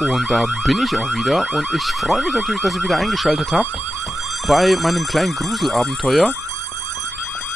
Und da bin ich auch wieder. Und ich freue mich natürlich, dass ihr wieder eingeschaltet habt bei meinem kleinen Gruselabenteuer.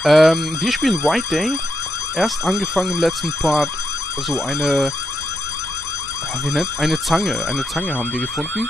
Ähm, wir spielen White Day. Erst angefangen im letzten Part. So eine... ah, Wie nennt? Eine Zange. Eine Zange haben wir gefunden.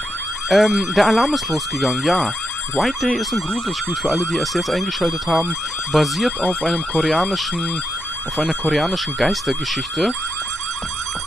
Ähm, der Alarm ist losgegangen, ja. White Day ist ein Gruselspiel für alle, die erst jetzt eingeschaltet haben. Basiert auf einem koreanischen... Auf einer koreanischen Geistergeschichte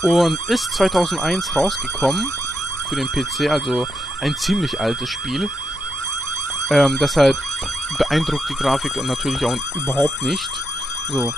und ist 2001 rausgekommen für den PC, also ein ziemlich altes Spiel. Ähm, deshalb beeindruckt die Grafik natürlich auch überhaupt nicht. So.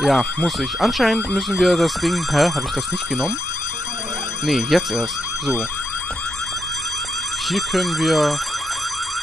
Ja, muss ich. Anscheinend müssen wir das Ding... Hä? Habe ich das nicht genommen? Nee, jetzt erst. So. Hier können wir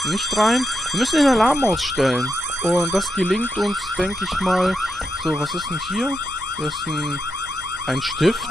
nicht rein. Wir müssen den Alarm ausstellen. Und das gelingt uns, denke ich mal... So, was ist denn hier? Hier ist ein ein Stift.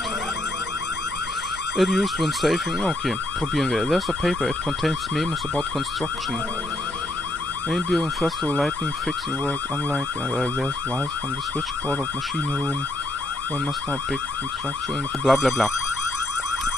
It used when saving. Okay, probieren wir. There's a paper. It contains memos about construction. Building first of lightning fixing work. Unlike uh, there's lights from the switchboard of machine room. One must not big construction. Bla bla bla.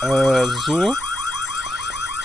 Äh, so.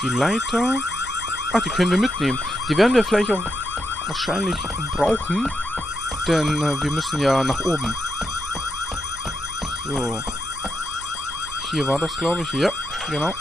Die Leiter. Ah, die können wir mitnehmen. Die werden wir vielleicht auch wahrscheinlich brauchen. Denn äh, wir müssen ja nach oben. So. Hier war das, glaube ich. Ja, genau.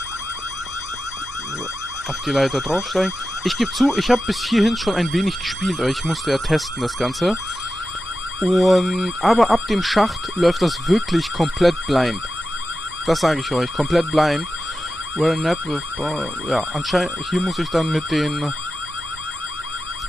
So. Auf die Leiter draufsteigen. Ich gebe zu, ich habe bis hierhin schon ein wenig gespielt, aber ich musste ja testen, das Ganze. Und, aber ab dem Schacht läuft das wirklich komplett blind. Das sage ich euch, komplett blind. Where net with, ja, anscheinend, hier muss ich dann mit den,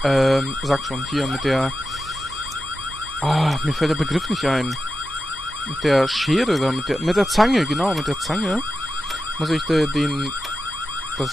ähm, sag schon, hier mit der, ah, mir fällt der Begriff nicht ein mit der Schere da, mit der, mit der Zange, genau, mit der Zange muss ich da, den, das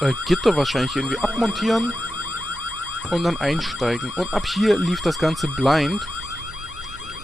äh, Gitter wahrscheinlich irgendwie abmontieren und dann einsteigen. Und ab hier lief das Ganze blind,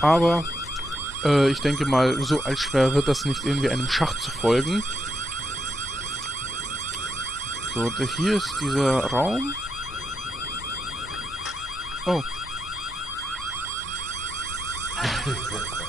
aber äh, ich denke mal, so als schwer wird das nicht irgendwie einem Schacht zu folgen. So, hier ist dieser Raum. Oh.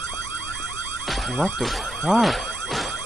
What the fuck?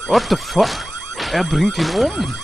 What the fuck? Er bringt ihn um.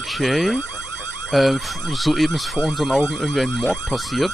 Okay. Äh, soeben ist vor unseren Augen irgendwie ein Mord passiert.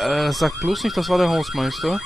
Äh, sag bloß nicht, das war der Hausmeister.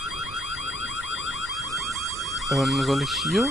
Ähm, soll ich hier?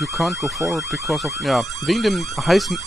You can't go forward because of... Ja, wegen dem heißen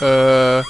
Äh.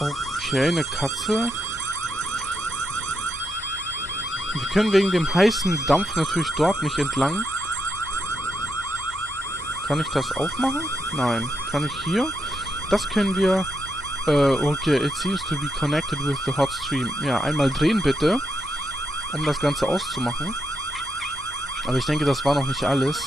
Okay, eine Katze. Wir können wegen dem heißen Dampf natürlich dort nicht entlang. Kann ich das aufmachen? Nein. Kann ich hier? Das können wir... Äh, okay, it seems to be connected with the hot stream. Ja, einmal drehen bitte, um das Ganze auszumachen. Aber ich denke, das war noch nicht alles.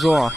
So,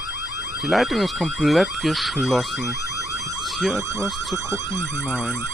die Leitung ist komplett geschlossen. Gibt's hier etwas zu gucken? Nein.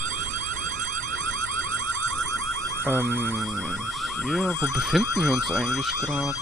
Ähm, hier, wo befinden wir uns eigentlich gerade?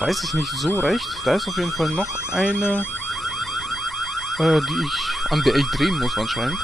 Weiß ich nicht so recht. Da ist auf jeden Fall noch eine, äh, die ich, an der ich drehen muss anscheinend.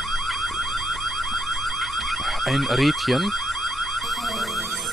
Ein Rädchen.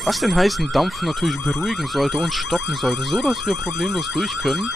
Was den heißen Dampf natürlich beruhigen sollte und stoppen sollte, so dass wir problemlos durch können.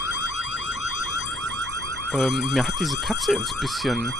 Ähm, mir hat diese Katze jetzt ein bisschen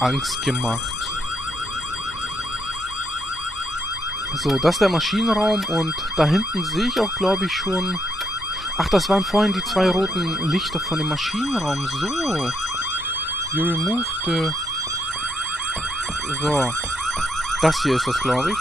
Angst gemacht. So, das ist der Maschinenraum und da hinten sehe ich auch, glaube ich, schon... Ach, das waren vorhin die zwei roten Lichter von dem Maschinenraum. So. You removed the... So. Das hier ist das, glaube ich.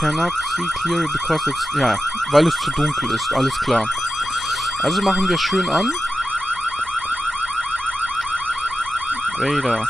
Cannot see clearly because it's... Ja, weil es zu dunkel ist. Alles klar. Also machen wir schön an. Vader.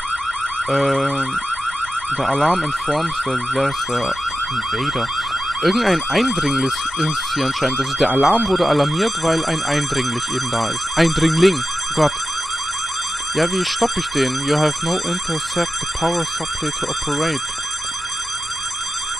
Ähm, der Alarm informs that there's a Vader. Irgendein Eindringling ist hier anscheinend. Also der Alarm wurde alarmiert, weil ein Eindringling eben da ist. Eindringling. Gott. Ja, wie stoppe ich den? You have no intercept the power supply to operate.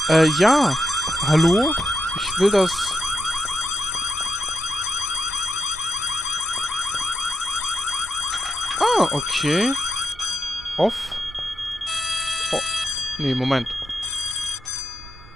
Äh, ja. Hallo? Ich will das... Ah, okay. Off. Oh. Nee, Moment.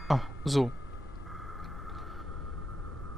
Ah, so.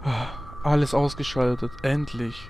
Ah, alles ausgeschaltet. Endlich.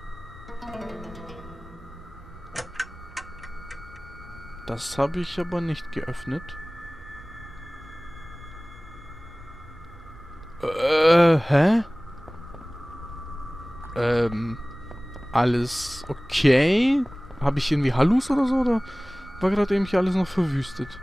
Das habe ich aber nicht geöffnet. Äh, hä? Ähm, alles okay? Habe ich irgendwie Hallus oder so? Oder war gerade eben hier alles noch verwüstet?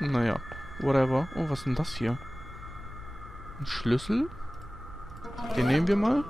Naja, whatever. Oh, was ist denn das hier? Ein Schlüssel? Den nehmen wir mal.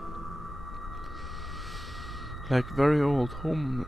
Like very old home.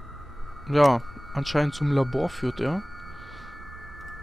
Ja, anscheinend zum Labor führt er.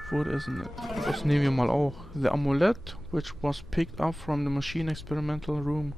Wurde es nicht. Das nehmen wir mal auch. The amulet, which was picked up from the machine experimental room.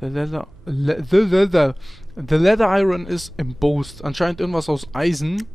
The leather, le the leather, the leather iron is embossed. Anscheinend irgendwas aus Eisen,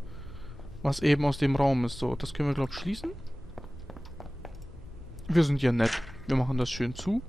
was eben aus dem Raum ist. So, das können wir glaube ich schließen. Wir sind ja nett. Wir machen das schön zu.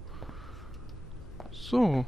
So.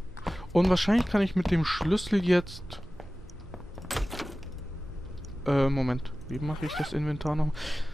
Und wahrscheinlich kann ich mit dem Schlüssel jetzt... Äh, Moment. Wie mache ich das Inventar noch?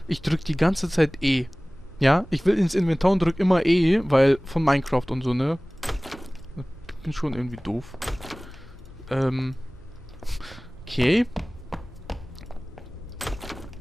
Ich drücke die ganze Zeit E. Ja, ich will ins Inventar und drücke immer E, weil von Minecraft und so, ne? Ich bin schon irgendwie doof. Ähm. Okay.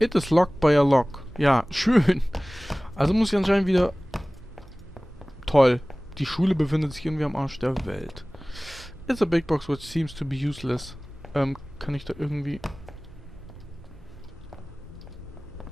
It is locked by a lock. Ja, schön. Also muss ich anscheinend wieder... Toll. Die Schule befindet sich irgendwie am Arsch der Welt. It's a big box which seems to be useless. Ähm, kann ich da irgendwie...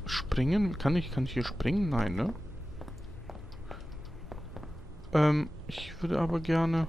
Springen? Kann ich, kann ich hier springen? Nein, ne? Ähm, ich würde aber gerne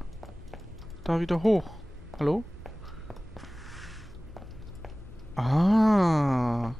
da wieder hoch. Hallo? Ah.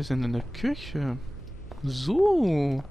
Wir sind in der Küche. So.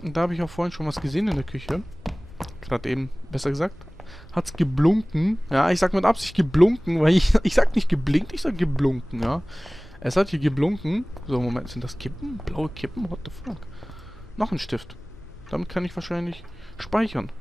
Und da habe ich auch vorhin schon was gesehen in der Küche. Gerade eben, besser gesagt. Hat's geblunken. Ja, ich sag mit Absicht geblunken, weil ich, ich sag nicht geblinkt, ich sag geblunken, ja. Es hat hier geblunken. So, Moment, sind das Kippen? Blaue Kippen? What the fuck? Noch ein Stift. Damit kann ich wahrscheinlich speichern.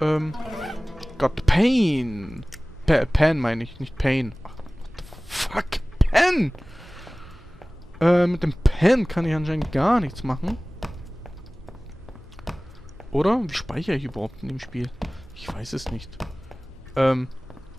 Ähm, Got Pain. Pa Pen meine ich, nicht Pain. What the fuck? Pen! Äh, mit dem Pen kann ich anscheinend gar nichts machen. Oder? Wie speichere ich überhaupt in dem Spiel? Ich weiß es nicht. Ähm,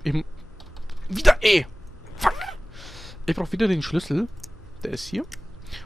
eben... Wieder E! Fuck! Ich brauche wieder den Schlüssel. Der ist hier.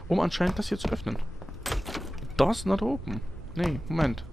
Um anscheinend das hier zu öffnen. Das not open. Nee, Moment.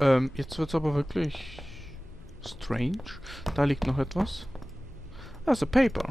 Ähm, jetzt wird's aber wirklich... Strange. Da liegt noch etwas. That's a paper.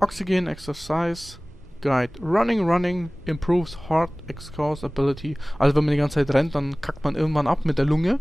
Oxygen Exercise Guide. Running, running improves heart exhaust ability. Also wenn man die ganze Zeit rennt, dann kackt man irgendwann ab mit der Lunge.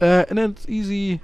Uh, and it's easy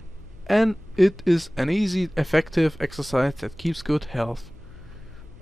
and it is an easy, effective exercise that keeps good health.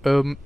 Um,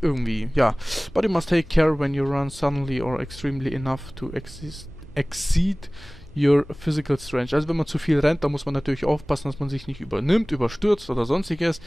irgendwie, ja. But you must take care when you run suddenly or extremely enough to exist, exceed your physical strength. Also wenn man zu viel rennt, dann muss man natürlich aufpassen, dass man sich nicht übernimmt, überstürzt oder sonstiges.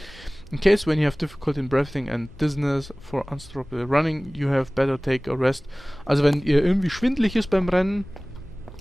In case when you have difficulty in breathing and dizziness for unstoppable running, you have better take a rest. Also wenn ihr irgendwie schwindlig ist beim Rennen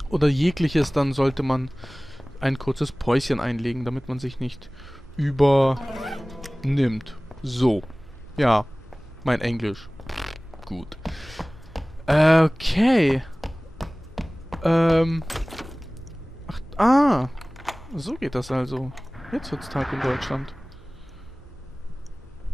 oder jegliches, dann sollte man ein kurzes Päuschen einlegen, damit man sich nicht übernimmt. So. Ja, mein Englisch. Gut. Okay. Ähm. Ach, ah. So geht das also. Jetzt wird's Tag in Deutschland.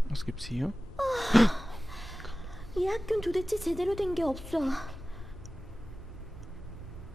Was gibt's hier? 이 학교는 도대체 제대로 된 게 없어.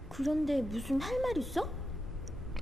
그런데 무슨 할 말 있어?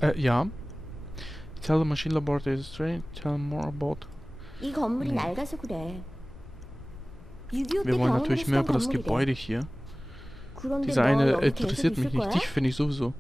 Äh, ja. Tell the machine laboratory is trained. Tell more about. 이 건물이 네. 낡아서 그래. 6.25때 Wir wollen 병원을 natürlich mehr 했던 über das 건물이래. Gebäude hier. 그런데 Diese 너 eine 여기 계속 interessiert 있을 mich nicht. 거야? Dich finde ich sowieso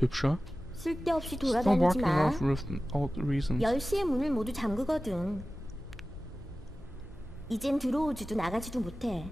hübscher. 쓸데없이 Stop 돌아다니지 walking 마. off without reasons. 10시에 문을 모두 잠그거든. 이젠 들어오지도 나가지도 못해.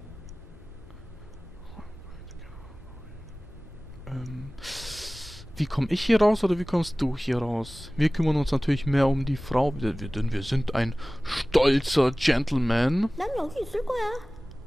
Ähm, wie komme ich hier raus oder wie kommst du hier raus? Wir kümmern uns natürlich mehr um die Frau, wir- wir- denn wir sind ein stolzer Gentleman. 난 여기 있을 거야.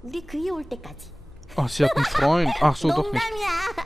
우리 그이 올 때까지. Ach, sie hat einen Freund. Ach so, doch nicht. 농담이야.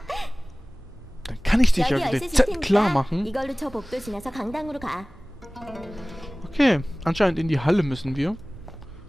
kann ich dich ja wieder klar machen. Okay, anscheinend in die Halle müssen wir.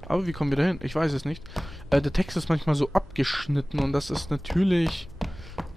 Aber wie kommen wir dahin? Ich weiß es nicht. Äh, der Text ist manchmal so abgeschnitten und das ist natürlich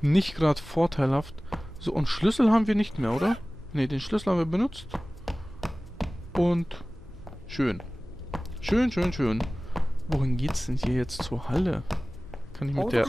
nicht gerade vorteilhaft. So, und Schlüssel haben wir nicht mehr, oder? Ne, den Schlüssel haben wir benutzt. Und schön. Schön, schön, schön. Wohin geht's denn hier jetzt zur Halle? Kann ich mit der...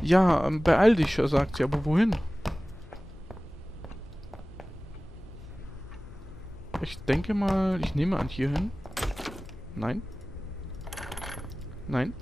Ja, ähm, beeil dich, sagt sie, aber wohin? Denke mal, ich nehme an hier hin. Nein. Nein.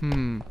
Hm.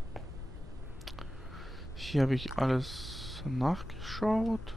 Hier habe ich alles nachgeschaut.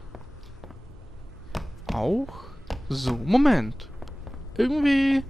Auch. So, Moment. Irgendwie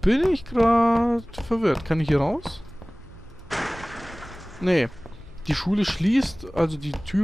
bin ich gerade verwirrt. Kann ich hier raus? Nee. Die Schule schließt, also die Tür